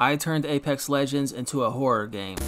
I turned Apex Legends into a horror game.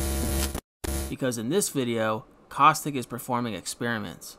Because in this video, Caustic is performing experiments.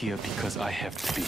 here because I have to be.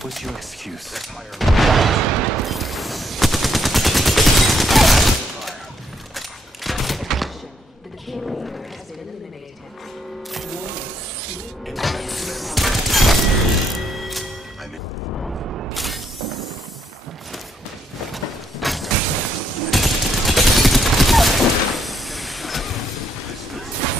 What's your excuse?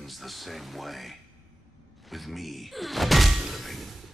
ends the same way. With me, living.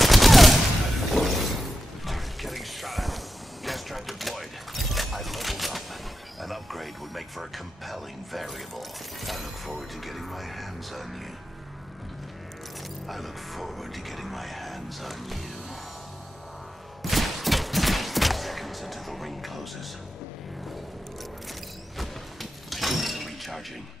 Shields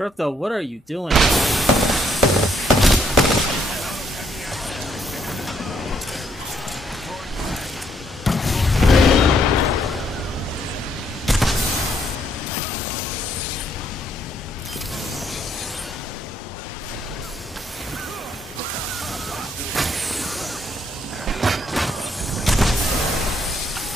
Crypto, what are you doing?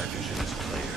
my vision is clear.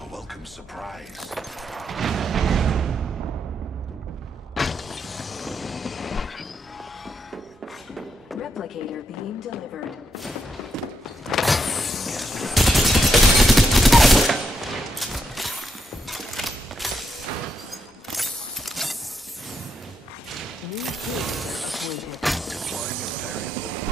A welcome surprise. Replicator being delivered.